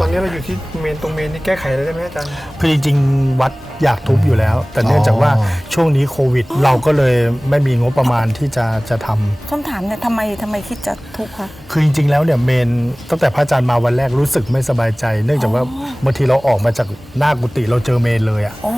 ตอนนี้เราอยู่ที่เมนตรงเมนนี่แก้ไขอะไรได้ไหมอาจารย์ คือจริงๆวัดอยากทุบอยู่แล้ว แต่เนื่องจากว่าอ๋อช่วงนี้โควิด เราก็เลยไม่มีงบประมาณที่จะจะทำส้มถามเนี่ยทำไมทำไมคิดจะทุบคะคือจริงๆแล้วเนี่ยเมนตั้งแต่พระอาจารย์มาวันแรกรู้สึกไม่สบายใจ เนื่องจากว่าบางทีเราออกมาจากหน้ากุฏิเราเจอเมนเลยอะ อ๋อ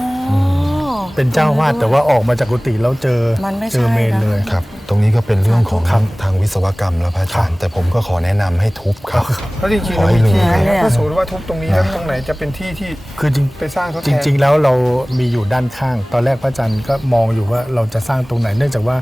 เป็นเจ้าวาดแต่ว่าออกมาจากกุฏิแล้วเจอมันไม่ใช่เจอเมนเลย นะครับต รงนี้ก็เป็นเรื่องของครับทางวิศวกรรมแล้วพระอาจารย์แต่ผมก็ขอแนะนำให้ทุบครับ แล้วจริงๆขอเราให้มีที่รู้ไหนเนี่ยถ้าสมมติว่าทุบตรงนี้แล้วตรงไหนจะเป็นที่ที่ คือจริงไปสร้างทดแทจน ริง ๆ แล้วเรามีอยู่ด้านข้าง ตอนแรกพระอาจารย์ก็มองอยู่ว่าเราจะสร้างตรงไหนเนื่องจากว่า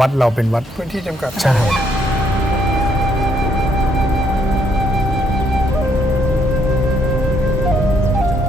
วัดเราเป็นวัดพื้นที่จำกัด ใช่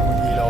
บางทีเรา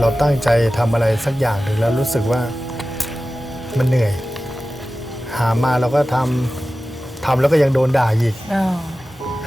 เราตั้งใจทำอะไรสักอย่างหนึ่งแล้วรู้สึกว่ามันเหนื่อย หามาเราก็ทำทำแล้วก็ยังโดนด่าอีกเออ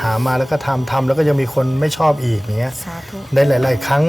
หามาแล้วก็ทำทำแล้วก็ยังมีคนไม่ชอบอีกอย่างเงี้ย สาธุในหลาย ๆ ครั้ง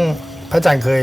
พระอาจารย์เคย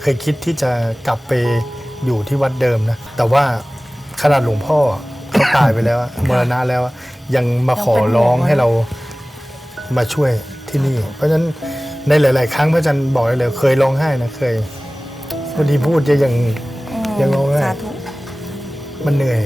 เคยคิดที่จะกลับไปอยู่ที่วัดเดิมนะ แต่ว่าขนาดหลวงพ่อ เขาตายไปแล้วอะมรณะแล้วอะยังมาขอร้องให้เรามาช่วยที่นี่ เพราะฉะนั้นในหลาย ๆ ครั้งพระอาจารย์บอกได้เลยเคยร้องไห้นะเคยบางทีพูดจะยังอืมยังร้องไห้สาธุมันเหนื่อย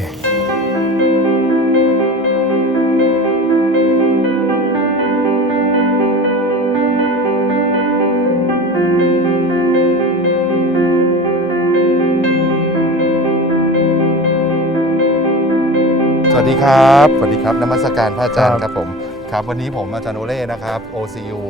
ดีครับสวัสดีครับนมัสการพระอาจารย์ครับครับผมครับวันนี้ผมอาจารย์โอเล่นะครับ OCU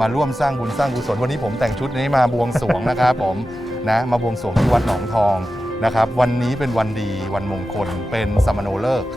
มาร่วมสร้างบุญสร้างกุศลวันนี้ผมแต่งชุดนี้มาบวงสรวงนะครับผมนะมาบวงสรวงที่วัดหนองทองนะครับวันนี้เป็นวันดีวันมงคลเป็นสมโนเลิกษ์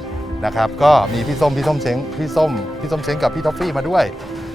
นะครับก็มีพี่ส้มพี่ส้มเช้งพี่ส้มพี่ส้มเช้งกับพี่ท็อฟฟี่มาด้วย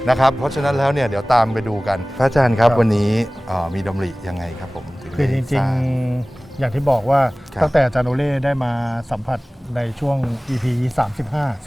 นะครับเพราะฉะนั้นแล้วเนี่ยเดี๋ยวตามไปดูกัน พระอาจารย์ครับครับวันนี้เอ่อมีดำริยังไงครับผมถึคือจได้ริงสาๆ อย่างที่บอกว่าครับ ตั้งแต่อาจารย์โอเล่ได้มาสัมผัสในช่วง EP 35 ส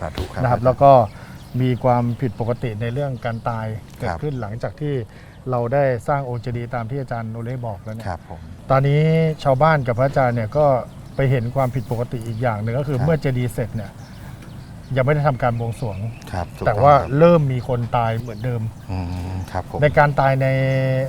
าธุครับ นะครับแล้วก็มีความผิดปกติในเรื่องการตายเกิคดรับ ขึ้นหลังจากที่เราได้สร้างองค์เจดีย์ตามที่อาจารย์โอเล่บอกแล้วเนี่ยครับผม ตอนนี้ชาวบ้านกับพระอาจารย์เนี่ยก็ไปเห็นความผิดปกติอีกอย่างหนึ่งก็คือครับ เมื่อเจดีย์เสร็จเนี่ยยังไม่ได้ทำการบวงสรวง ครับถูกแต่องว่าครับเริ่มมีคนตายเหมือนเดิม อืมครับผม ในการตายใน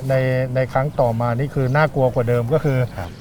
ในในครั้งต่อมานี่คือน่ากลัวกว่าเดิมก็คือ ครับ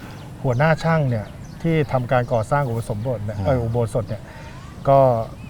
หัวหน้าช่างเนี่ยที่ทำการก่อสร้างอุโบสถบทเนี่ยอืมเอออุโบสถเนี่ยก็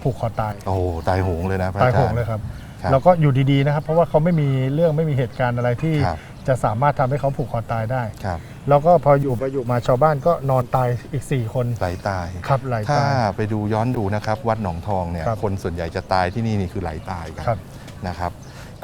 ผูกคอตาย โอ้โหตายโหงเลยนะพระตายอาโหจารงย์ เลยครับ ครับแล้วก็อยู่ดีๆนะครับ เพราะว่าเขาไม่มีเรื่องไม่มีเหตุการณ์อะไรที่ครับ จะสามารถทำให้เขาผูกคอตายได้ ครับแล้วก็พออยู่ไปอยู่มาชาวบ้านก็นอนตายอีก 4 คนไหลตาย ครับไหลถ้าตาย ไปดูย้อนดูนะครับ วัดหนองทองเนี่ยครับคนส่วนใหญ่จะตายที่นี่นี่คือไหลตายกันครับ นะครับ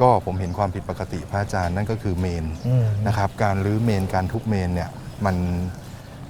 ก็ผมเห็นความผิดปกติพระอาจารย์นั่นก็คือเมนอืม นะครับ การรื้อเมนการทุบเมนเนี่ยมัน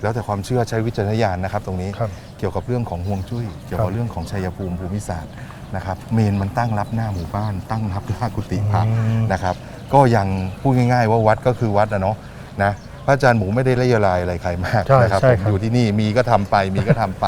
แล้วแต่ความเชื่อใช้วิจารณญาณนะครับ ตรงนี้ครับเกี่ยวกับเรื่องของห่วงจุ้ยเกี่ยวคกัรับบเรื่องของชัยภูมิภูมิศาสตร์นะครับ เมนมันตั้งรับหน้าหมู่บ้าน ตั้งรับหน้ากุฏิพระอืม นะครับ ก็ยังพูดง่าย ๆ ว่าวัดก็คือวัดนะเนาะนะพระอาจารย์หมูไม่ได้ละเยลายอะไรใครมากใช่นะครับใช่ผมครับ อยู่ที่นี่มีก็ทำไปมีก็ทำไป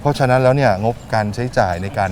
เพราะฉะนั้นแล้วเนี่ยงบการใช้จ่ายในการ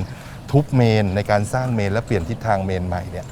ทุบเมนในการสร้างเมนและเปลี่ยนทิศทางเมนใหม่เนี่ย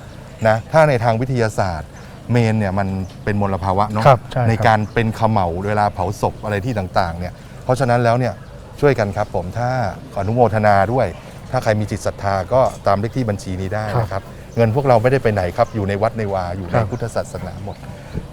นะถ้าในทางวิทยาศาสตร์ เมนเนี่ยมันเป็นมลภาวะเนาะครับใช่ครับในการเป็นเขม่าเวลาเผาศพอะไรที่ต่างๆเนี่ยเพราะฉะนั้นแล้วเนี่ยช่วยกันครับผมถ้าขออนุโมทนาด้วย ถ้าใครมีจิตศรัทธาก็ตามเลขที่บัญชีนี้ได้นะครับ เงินพวกเราไม่ได้ไปไหนครับ อยู่ในวัดในวาอยู่ในครับ พุทธศาสนาหมด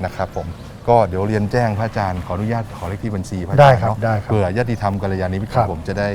นะครับผมก็เดี๋ยวเรียนแจ้งพระอาจารย์ขออนุญาตขอเลขที่บัญชีพระอาได้จารย์ครับเนาะได้ครับ เผื่อญาติธรรมกัลยาณมิตรครับผมจะได้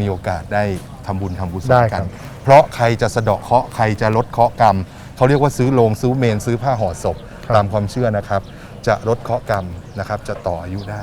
มีโอกาสได้ทำบุญทำกุศลได้คกัรัน บ เพราะใครจะสะเดาะเคราะห์ใครจะลดเคราะห์กรรม เขาเรียกว่าซื้อโลงซื้อเมนซื้อผ้าห่อศพครับตามความเชื่อนะครับ จะลดเคราะห์กรรมนะครับจะต่ออายุได้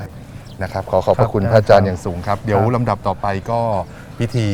นะครับ ขอขอบพครัระบคุณได้พระอาจารย์ครับอย่างสูงครับ เดี๋ยวครับลำดับต่อไปก็พิธี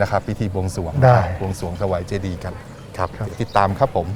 นะครับ พิธีบวงสรวงได้ บวงสรวงถวายเจดีย์กันครับครับติดตามครับผม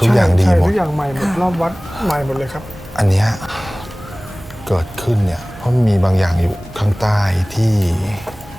ทุกอย่างดีใช่หมด ทุกอย่างใหม่หมดรอบวัดใหม่หมดเลยครับ อันเนี้ยเกิดขึ้นเนี่ยเพราะมีบางอย่างอยู่ข้างใต้ที่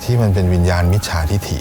ที่มันเป็นวิญญาณมิจฉาทิฐิ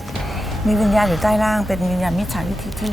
มีวิญญาณอยู่ใต้ล่าง เป็นวิญญาณมิจฉาทิฏฐิที่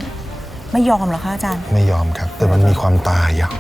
ไม่ยอมเหรอคะอาจารย์ ไม่ยอมครับ แต่มันมีความตายอะ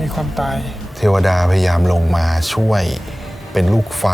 มีความตาย เทวดาพยายามลงมาช่วยเป็นลูกไฟ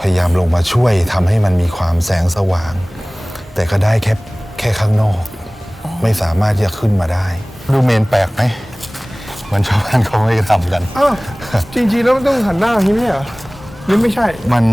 พยายามลงมาช่วยทำให้มันมีความแสงสว่าง แต่ก็ได้แค่แค่ข้างนอก ไม่สามารถที่จะขึ้นมาได้ดูเมนแปลกไหมเหมันชาวบ้านเขาไม่ทำกัน อ้าวจริงๆแล้วมันต้องหันหน้าอย่างนี้ไม่ใช่เหรอหรือไม่ใช่ มัน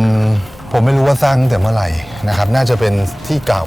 ผมไม่รู้ว่าสร้างตั้งแต่เมื่อไหร่นะครับ น่าจะเป็นที่เก่า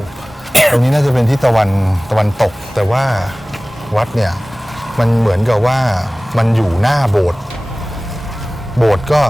ตรงนี้น่าจะเป็นที่ตะวันตะวันตก แต่ว่าวัดเนี่ยมันเหมือนกับว่ามันอยู่หน้าโบสถ์โบสถ์ก็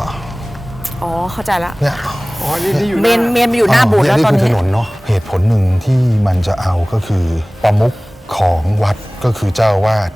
อ๋อเข้าใจแล้วเนี่ยอ๋อนี่ที่อยู่เมนเมนมันอยู่หน้าโบสถ์แล้วเยตอนนี่คือถนี้นนเนาะเหตุผลหนึ่งที่มันจะเอาก็คือประมุข ของวัดก็คือเจ้าอาวาด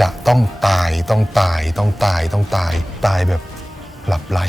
จะต้องตายต้องตายต้องตายต้องตายตายแบบหลับไหล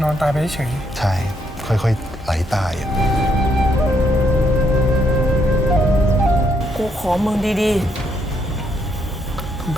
นอนตายไปเฉยใช่ค่อยๆไหลตายอะกูขอมึงดีๆ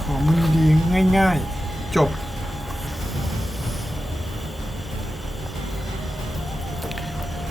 ขอมือดีง่าย ๆ จบๆ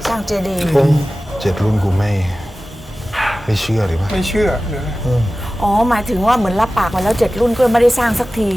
สร้างเจดีย์ เจ็ดรุ่นกูไม่ ไม่เชื่อหรือเปล่าไม่เชื่อหรืออะไรอ๋อ หมายถึงว่าเหมือนรับปากมาแล้วเจ็ดรุ่นก็ไม่ได้สร้างสักที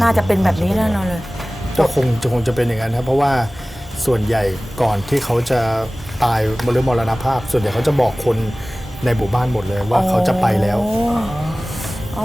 น่าจะเป็นแบบนี้แน่นอนเลย ก็คงจะคงจะเป็นอย่างนั้นครับเพราะว่าส่วนใหญ่ก่อนที่เขาจะตายหรือมรณภาพ ส่วนใหญ่เขาจะบอกคนในหมู่บ้านหมดเลยว่าเขาจะไปแล้ว อ๋อ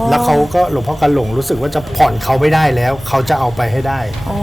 แล้วเขาก็หลวงพ่อกันหลงรู้สึกว่าจะผ่อนเขาไม่ได้แล้ว เขาจะเอาไปให้ได้อ๋อ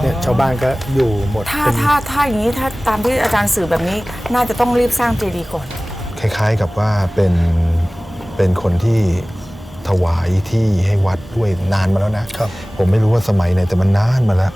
เนี่ยชาวบ้านก็อยู่หมดถ้าเป็นถ้าถ้าอย่างนี้ถ้าตามที่อาจารย์สื่อแบบนี้ น่าจะต้องรีบสร้างเจดีย์ก่อน คล้ายๆกับว่าเป็นเป็นคนที่ถวายที่ให้วัดด้วยนานมาแล้วนะ ครับ ผมไม่รู้ว่าสมัยไหนแต่มันนานมาแล้ว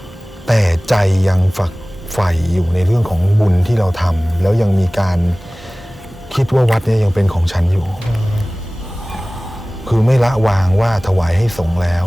แต่ใจยังฝักใฝ่อยู่ในเรื่องของบุญที่เราทำแล้วยังมีการคิดว่าวัดเนี้ยังเป็นของฉันอยู่ คือไม่ละวางว่าถวายให้สงฆ์แล้ว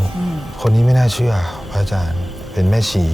คนนี้ไม่น่าเชื่อ พระอาจารย์เป็นแม่ชี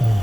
อืม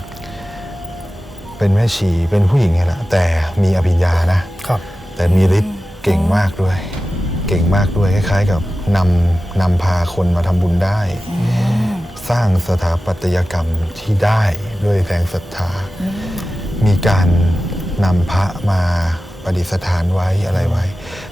เป็นแม่ชีเป็นผู้หญิงไงแหละแต่มีอภิญญานะครับ แต่มีฤทธิ์เก่งมากด้วย เก่งมากด้วยคล้าย ๆ กับนำนำพาคนมาทำบุญได้ สร้างสถาปัตยกรรมที่ได้ด้วยแรงศรัทธา มีการนำพระมาประดิษฐานไว้อะไรไว้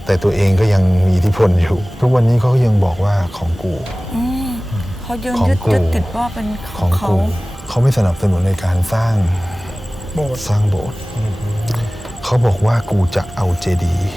แต่ตัวเองก็ยังมีอิทธิพลอยู่ ทุกวันนี้เขาก็ยังบอกว่าของกู อืมเขายังของยึดกู ยึดติดว่าเป็นขขอองงเขากูเขาไม่สนับสนุนในการสร้างโบสถ์สร้างโบสถ์เขาบอกว่ากูจะเอาเจดีย์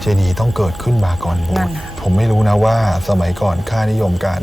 เจดีย์ต้องเกิดขึ้นมาก่อนโบสนั่ถ์นน่ะ ผมไม่รู้นะว่าสมัยก่อนค่านิยมการ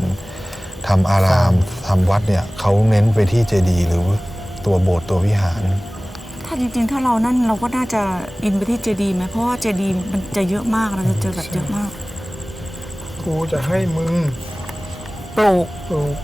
ทำอารามทำวัดเนี่ยเขาเน้นไปที่เจดีย์หรือตัวโบสถ์ตัววิหาร ถ้าจริงๆ ถ้าเรานั่นเราก็น่าจะอินไปที่เจดีย์ไหมเพราะว่าเจดีย์มันจะเยอะมากเราจะเจอแบบเยอะมาก กูจะให้มึงปลูกปลูก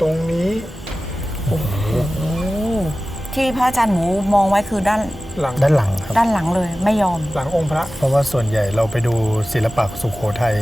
ตรงนี้ที่พระอาจารย์หมูมองไว้คือด้านหลังด้านหลังครับ ด้านหลังเลยไม่ยอม หลังองค์พระ เพราะว่าส่วนใหญ่เราไปดูศิลปะสุโขทัย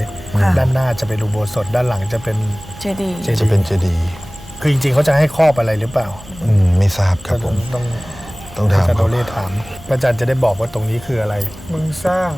ค่ะ ด้านหน้าจะเป็นอุโบสถด้านหลังจะเป็นเจดีย์เจดีย์จะเป็นเจดีย์ คือจริงๆเขาจะให้ครอบอะไรหรือเปล่าอืมไม่ทราบครับก็ผม ต้องต้องอาถามจารย์โดเขาเล่ถามพระอาจารย์จะได้บอกว่าตรงนี้คืออะไร มึงสร้าง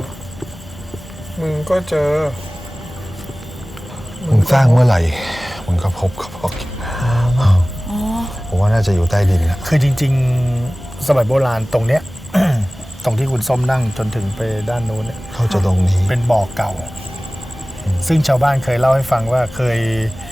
มึงก็เจอ มึงสร้างเมื่อไหร่มึงก็พบเขาบอกผมว่าน่าจะอยู่ใต้ดินนะคือจริง ๆ สมัยโบราณตรงเนี้ย ตรงที่คุณส้มนั่งจนถึงไปด้านนู้นเนี่ย เขาจะตรงนี้เป็นบ่อเก่า ซึ่งชาวบ้านเคยเล่าให้ฟังว่าเคยขุด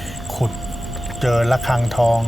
เจอระฆังทอง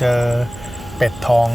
เจอเป็ดทอง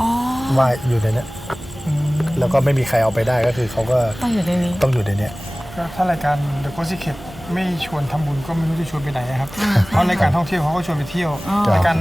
อ๋อว่ายอยู่ในเนี้ยแล้วก็ไม่มีใครเอาไปได้ก็คือเขาก็ต้องอยู่ในนี้ต้องอยู่ในเนี้ยก็ถ้ารายการ The g o s i c a t ไม่ชวนทำบุญก็ไม่รู้จะชวนไปไหนนะครับ เพราะรายการท่องเที่ยวเขาก็ชวนไปเที่ยวอ๋อรายการ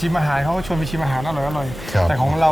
ชิมอาหารเขาก็ชวนไปชิมอาหารอร่อยอร่อยๆครับแต่ของเรา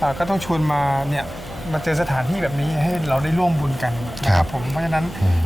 อ่าก็ต้องชวนมาเนี่ยมาเจอสถานที่แบบนี้ให้เราได้ร่วมบุญกันนะครับผมเพราะฉะนั้น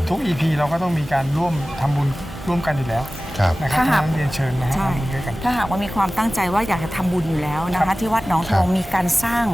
ทุก EP เราก็ต้องมีการร่วมทำบุญร่วมกันอยู่แล้ว ครับ นะครับถ้าเพราะหากฉะนั้นเรียนเชิญนะฮะใช่ทำบุญด้วยกัน ถ้าหากว่ามีความตั้งใจว่าอยากจะทำบุญอยู่แล้วนะครัคะ บที่วัดหนองทองครับมีการสร้าง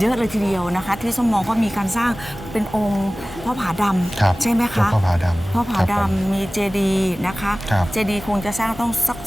เยอะเลยทีเดียวนะคะ ที่สมมองก็มีการสร้างเป็นองค์พระผาดครับำใช่ไหมคะพ่อผาดำพระผาครับผมดำมีเจดีย์นะคะครับเจดีย์คงจะสร้างต้องสัก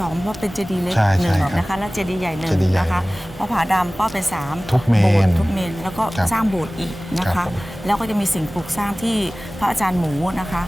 สองเพราะเป็นเจดีย์เล็กใช่หนึ่งใช่ครับนะคะ และเจดีย์ใหญ่หนึ่งเจดีย์ใหญ่นะคะพระผาดำก็เป็นสามทุกเมนโบสถ์ทุกเมนแล้วก็ครับสร้างโบสถ์อีกนะครัคะ บผมแล้วก็จะมีสิ่งปลูกสร้างที่พระอาจารย์หมูนะคะ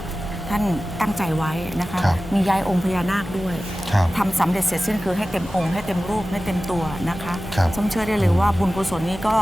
ท่านตั้งใจไว้นะคะ ครับมีย้ายองค์พญานาคด้วยครับทำสำเร็จเสร็จสิ้นคือให้เต็มองค์ให้เต็มรูปให้เต็มตัวนะคะครับ ส้มเชื่อได้เลยว่าบุญกุศลนี้ก็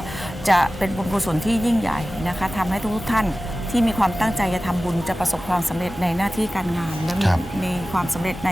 จะเป็นบุญกุศลที่ยิ่งใหญ่นะคะทำให้ทุกท่านที่มีความตั้งใจจะทำบุญจะประสบความสำเร็จในหน้าที่การงาน และมีครับมีความสำเร็จใน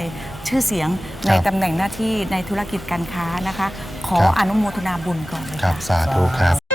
ชื่อเสียงครับในตำแหน่งหน้าที่ในธุรกิจการค้านะคะ ขอครับ อนุโมทนาบุญก่อนเลยครับ ค่ะ สาธุครับ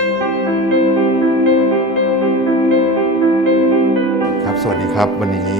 สวัสดีครับวันนี้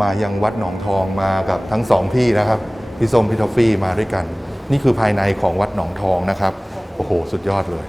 มายังวัดหนองทองมากับทั้งสองพี่นะครับพี่ส้มพี่ทอฟฟี่มาด้วยกัน นี่คือภายในของวัดหนองทองนะครับโอ้โหสุดยอดเลย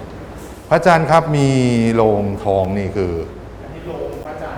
พระอาจารย์ครับมีโรงทองนี่คือ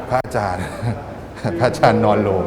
พระอาจารย์พระอาจารย์นอนโรง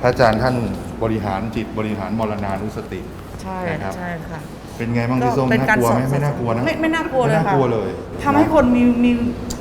พระอาจารย์ท่านบริหารจิตบริหารมรณานุสติใช่นะครับใช่ค่ะ เป็นไงบ้างพี่ส้มน่ากลัวไหมไม่น่ากลัวนะไม่ไม่น่ากลัวเลยไม่น่าค่ะกลัวเลยทำให้คนมีมี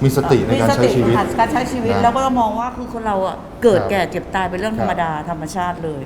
มีสติในการใช้ชีวิตมีสติการใช้ชีวิตนะแล้วก็ต้องมองว่าคือคนเราอะเกิดครับแก่เจ็บตายเป็นเรื่องครับธรรมดาธรรมชาติเลย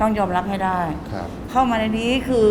ต้องยอมรับให้ได้ครับเข้ามาในนี้คือ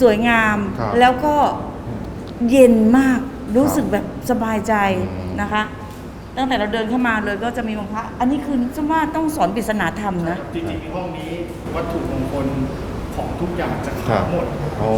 สวยงามครับแล้วก็เย็นมากรู้ครับสึกแบบสบายใจอืมนะคะ ตั้งแต่เราเดินเข้ามาเลยก็จะมีองค์พระ อันนี้คือสมว่าต้องสอนปริศนาธรรมนะ จริงๆห้องนี้วัตถุมงคล ของทุกอย่างจะครัขาบหมดโอ้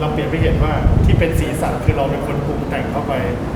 เราเปลี่ยนไปเห็นว่าที่เป็นสีสันคือเราเป็นคนปรุงแต่งเข้าไป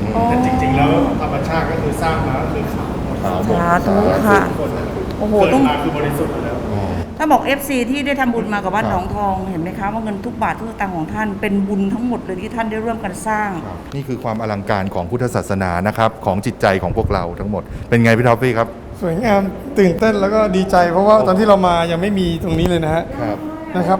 อืม แต่จริง ๆ แล้วธรรมชาติก็คือสร้างมาก็คือขาวหมดขาวหมดสาธุค่ะ ทุกคนนะโอ้โหเกิดต้องมาคือบริสุทธิ์อยู่แล้ว อ๋อ ถ้าบอก FC ที่ได้ทำบุญมากับวัดครับ หนองทองเห็นไหมคะว่าเงินทุกบาททุกสตางค์ของท่านเป็นบุญทั้งหมดเลยที่ท่านได้ร่วมกันสร้าง ครับนี่คือความอลังการของพุทธศาสนานะครับ ของจิตใจของพวกเราทั้งหมด เป็นไงพี่ท็อฟฟี่ครับ สวยงามตื่นเต้นแล้วก็ดีใจ เพราะว่าตอนที่เรามายังไม่มีตรงนี้เลยนะฮะ ครับ นะครับ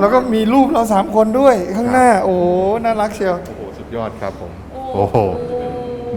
แล้วก็มีรูปเราสามคนด้วยข้างหน้า โอ้โหน่ารักเชียว โอ้โหสุดยอดครับผม โอ้โห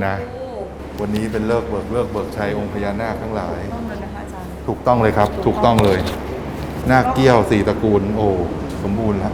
นะ วันนี้เป็นเลิกเบิกเลิกเบิกชัยองค์พญานาคทั้งหลาย ต้องเลยนะคะอาจารย์ถูกต้องเลยครับ ถูกต้องเลยนาคเกี้ยวสี่ตระกูล โอ้สมบูรณ์แล้ว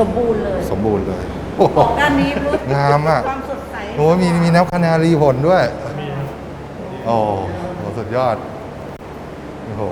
สมบูรณ์เลยสมบูรณ์เลยโอ้โห ด้านนี้รู้งามอะ ความสดใสโอ้มีมีน้ำคานารีผลด้วย โอ้โหสุดยอด โอ้โห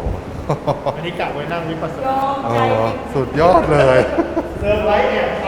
อันนี้กะไว้นั่งวิปัสสยนาอมโอ้ใจโหสุดยอดเลย เซอร์ไพรส์เนี่ยท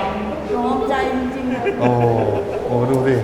ยอมใจจริงๆเลยโอ้โหโอ้ดูสิ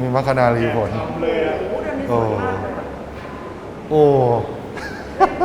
มีมัคคณารีผลำเลยอะโอ้โอ้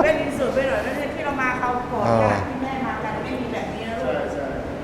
เป็นรีสอร์ทไปหน่อยแล้วเนี่ยที่เรามาเขาวก่อนอ่าญาติที่แม่มากันไม่มีแบบนี้นะลูก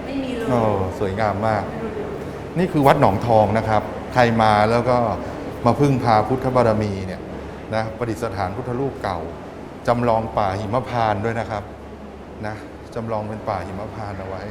ไม่มีเลยโอ้สวยงามมาก นี่คือวัดหนองทองนะครับ ใครมาแล้วก็มาพึ่งพาพุทธบารมีเนี่ยนะประดิษฐานพุทธรูปเก่า จำลองป่าหิมพานต์ด้วยนะครับนะจำลองเป็นป่าหิมพานต์เอาไว้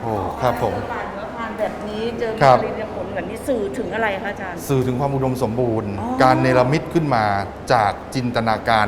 โอ้ครับผมผ่านเนื้อผ่านแบบนี้เจอครับปริญญาผลแบบนี้สื่อถึงอะไรคะอาจารย์ สื่อถึงความอุดมสมบูรณ์ อ๋อ การเนรมิตขึ้นมาจากจินตนาการ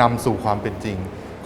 นำสู่ความเป็นจริง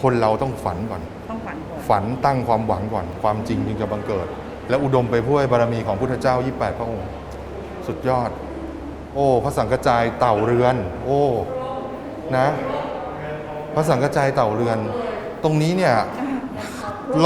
คนเราต้องฝันก่อน ต้องฝันก่อนฝันตั้งความหวังก่อน ความจริงจึงจะบังเกิด และอุดมไปด้วยบารมีของพุทธเจ้า 28 พระองค์ สุดยอด โอ้ พระสังกระจายเต่าเรือน โอ้ นะ พระสังกระจายเต่าเรือน ตรงนี้เนี่ย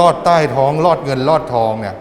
ลอดใต้ท้องลอดเงินลอดทองเนี่ย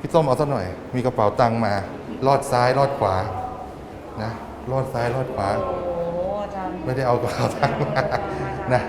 พี่ส้มเอาสักหน่อย มีกระเป๋าตังค์มา ลอดซ้ายลอดขวานะลอดซ้ายลอดขวาโอ้อาจารย์ไม่ได้เอากระเป๋าตังค์มานะ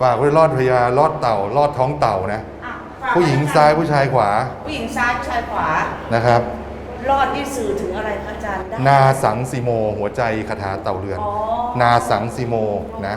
ฝากไว้ลอดพญาลอดเต่าลอดท้องเต่านะอะฝากผู้หญิงซ้ายผู้ชายขวา ผู้หญิงซ้ายผู้ชายขวานะครับรอดที่สื่อถึงอะไรคะอาจารย์ได้นาสังสีโม หัวใจคาถาเต่าเรือนอ๋อนาสังสีโมนะ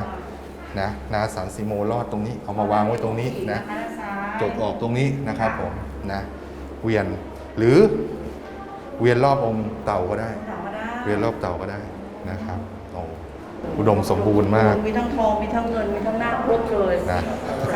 นะนาสังสีโมลอดตรงนี้เอามาวางไว้ตรงนี้นะผู้หญิงด้าซ้ายจบออกตรงนี้นะครับผมนะเวียนหรือเวียนรอบองค์เต่าก็ได้ถามมาได้ เวียนรอบเต่าก็ได้นะครับโอ้อุดมสมบูรณ์มาก มีทั้งทอง มีทั้งเงิน มีทั้งหน้าครบเลยนะ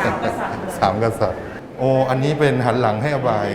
สามกษัตริย์เลยสามกษัตริย์ โอ้ อันนี้เป็นหันหลังให้อบาย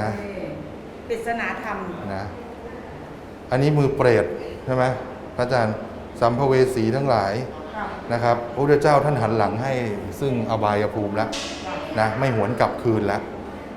นะปริศนาธรรมนะ อันนี้มือเปรตใช่ไหมพระอาจารย์สัมภเวสีทั้งหลายค่ะ นะครับพระพุทธเจ้าท่านหันหลังให้ซึ่งอบายภูมิแล้วนะไม่หวนกลับคืนแล้ว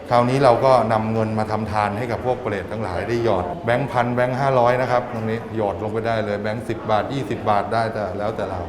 คราวนี้เราก็นำเงินมาทำทานให้กับพวกเปรตทั้งหลายได้หยอดแบงค์พันแบงค์ห้าร้อยนะครับตรงนี้หยอดลงไปได้เลยแบงค์สิบาท 20 บาทได้แต่แล้วแต่เรา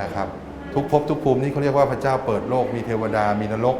นะครับทุกภพทุกภูมินี่เขาเรียกว่าพระเจ้าเปิดโลกมีเทวดามีนรก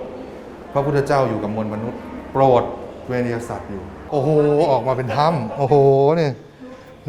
พระพุทธเจ้าอยู่กับมวลมนุษย์ โปรดเวเนียสัตว์อยู่ โอ้โห ออกมาเป็นถ้ำโอ้โหเนี่ย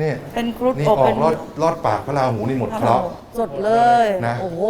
นี่เป็นครุฑนี่อบออเป็กนรอดรอดปากพระราหูนี่หมดเคราะห์ สดเลยนะ โอ้โห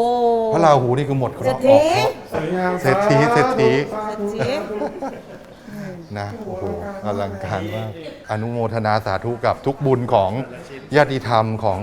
พระราหูนี่คือหมดเคราะห์เศรษฐีออกเคราะห์ สวยงามเศรษฐีเศรษฐี เศรษฐีนะโอ้โหอลังการมากอนุโมทนาสาธุกับทุกบุญของญาติธรรมของ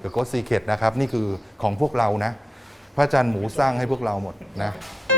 เดอะโกสีเคตนะครับ นี่คือของพวกเรานะ พระอาจารย์หมูสร้างให้พวกเราหมดนะเ